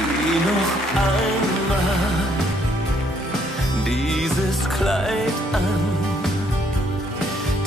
Zieh noch einmal dieses Kleid an.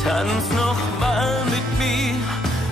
Tanz noch mal mit mir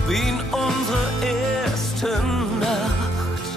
wie in unserer ersten Nacht.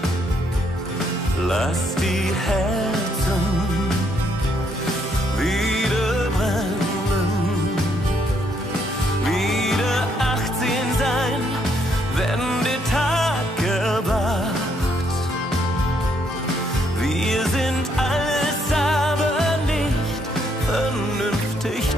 Lass die Herzen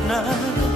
night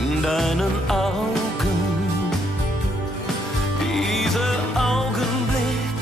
in deinen Augen. Dieser Augenblick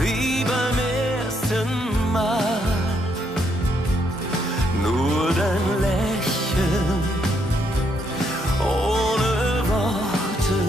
wie beim ersten Mal. Nur dein Lächeln ohne Worte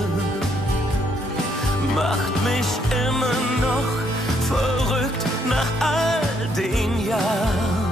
macht mich immer noch verrückt nach all den Jahren.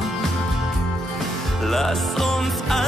Lass uns alles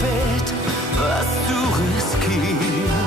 spät, was zu riskieren.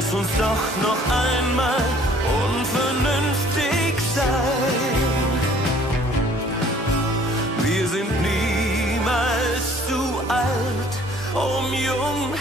Lass uns doch noch einmal unvernünftig sein. Wir sind niemals zu alt, um jung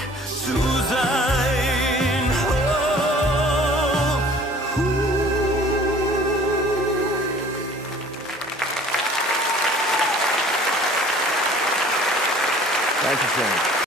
zu sein. Oh, Dankeschön.